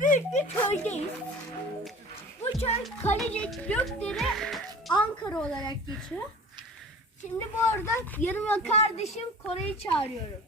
büyük bir köydeyiz. Bu köy Kalecik Gökdere Ankara olarak geçiyor. Şimdi bu arada yanıma kardeşim Kore'yi çağırıyorum.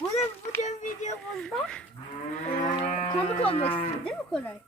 Bunun bugün videomuzda eee, konuk olmak istiyor değil mi Koray?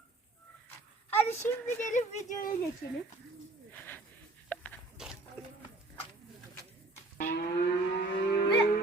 Hadi şimdi gelin videoya geçelim. Ve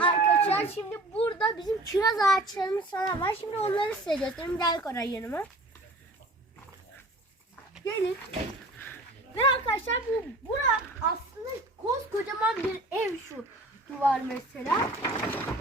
arkadaşlar şimdi burada bizim kiraz ağaçlarımız falan var. Şimdi onları size göstereyim. Gel Koray yanıma. Gelin. Ve arkadaşlar bu bura aslında koskocaman bir ev şu duvar mesela.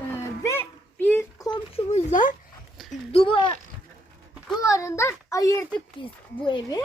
Ee, ve bir komşumuzla duvar duvarından ayırdık biz bu evi.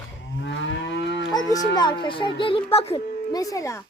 Hadi şimdi arkadaşlar gelin bakın. Mesela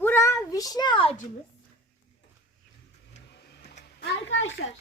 bura vişne ağacımız. Arkadaşlar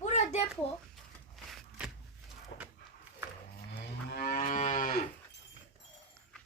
bura depo.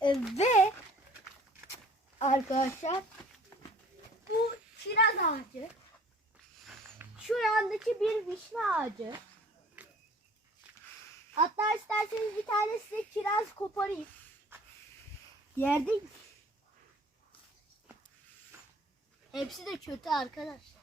Ve arkadaşlar bu kiraz ağacı. Şu yandaki bir vişne ağacı. Hatta isterseniz bir tane size kiraz koparayım. Yerde Hepsi de kötü arkadaşlar.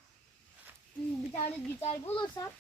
Bir tane güzel bulursam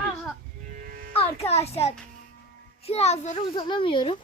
Aha. Arkadaşlar kirazları uzanamıyorum.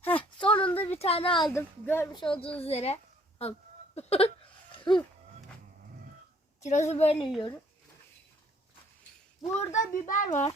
Heh, sonunda bir tane aldım. Görmüş olduğunuz üzere. Kirazı böyle yiyorum. Burada biber var.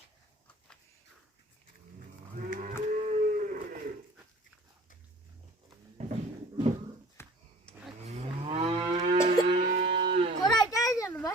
Koray gel yanıma.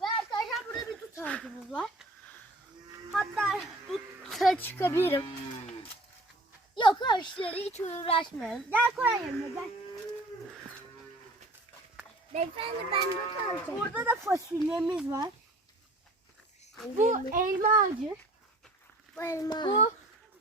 Ve arkadaşlar ağacımız var. Hatta dutta çıkabilirim. Yok o işleri hiç uğraşmıyorum. Gel Koray yanıma gel. Beyefendi ben dut alacağım. Burada da fasulyemiz var. Bu elma ağacı. Bu elma. Bu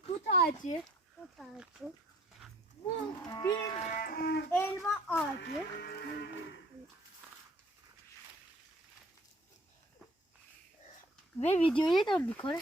dut ağacı. Dut ağacı. Bu bir elma ağacı. Ve videoya dön bir kore.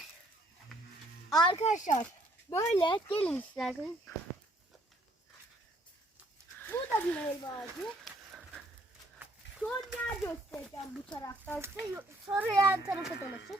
Arkadaşlar böyle gelin isterseniz. Bu da bir elma ağacı. Son yer göstereceğim bu taraftan size. Sonra yan tarafa dolaşın.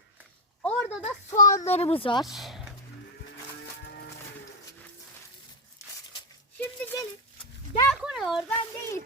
Orada da soğanlarımız var. Şimdi gelin. Gel Kore oradan değil.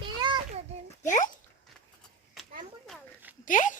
Beni aldın. Gel. Ben burada Gel.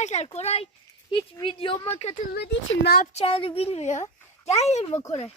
Arkadaşlar Koray hiç videoma katılmadığı için ne yapacağını bilmiyor. Gel yanıma Koray.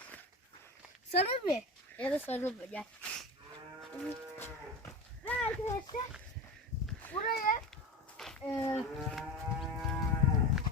Sana mı? Ya da sana mı? Gel. Ve arkadaşlar buraya e,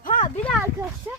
ha bir de arkadaşlar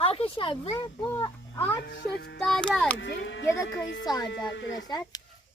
arkadaşlar ve bu ağaç şeftali ağacı ya da kayısı ağacı arkadaşlar.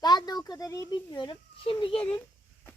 Ben de o kadar iyi bilmiyorum. Şimdi gelin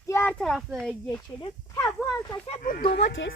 diğer taraflara geçelim. Ha bu arkadaşlar bu domates.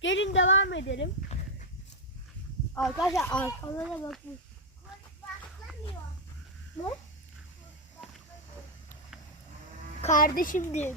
Gelin devam edelim. Arkadaşlar arkalara bakın. Ne? Kardeşim de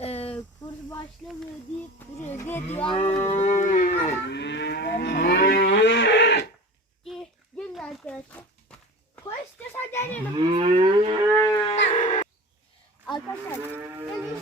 e, kurs başlamıyor diye duruyor diye dua Gel, gelin arkadaşlar. Koy istiyorsan gel yanıma. Arkadaşlar gelin şimdi devam edelim. Burada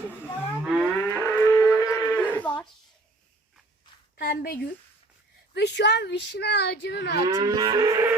gül var. Pembe gül. Ve şu an vişne ağacının altındasınız.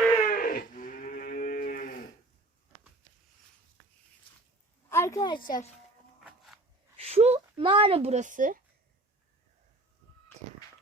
Arkadaşlar şu nane burası.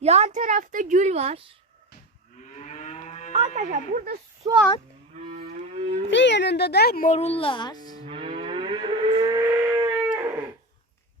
Yan tarafta gül var. Arkadaşlar burada soğan ve yanında da marullar.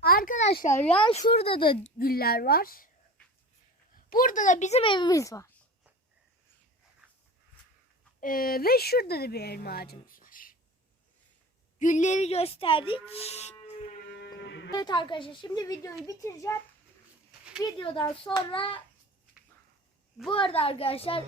Arkadaşlar yan şurada da güller var. Burada da bizim evimiz var. Ee, ve şurada da bir elma ağacımız var. Gülleri gösterdik. Evet arkadaşlar şimdi videoyu bitireceğim. Videodan sonra bu arada arkadaşlar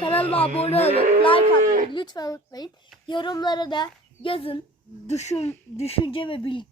kanalıma abone olup like atmayı lütfen unutmayın. Yorumlara da yazın. Düşün, düşünce ve bil,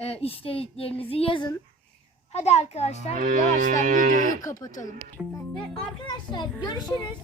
e, istediklerinizi yazın. Hadi arkadaşlar yavaştan videoyu kapatalım. Ve arkadaşlar görüşürüz.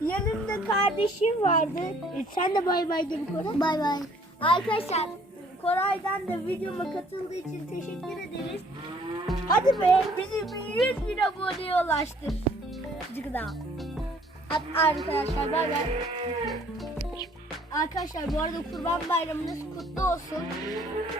Yanımda kardeşim vardı. E, sen de bay bay de bir Koray. Bay bay. Arkadaşlar Koray'dan da videoma katıldığı için teşekkür ederiz. Hadi be bizi bir 100 bin aboneye ulaştır. Cıgıda. Hadi arkadaşlar bay bay. Arkadaşlar bu arada kurban bayramınız kutlu olsun.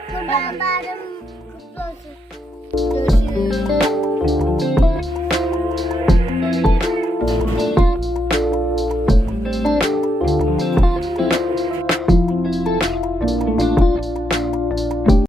Kurban bayramı kutlu olsun. Görüşürüz.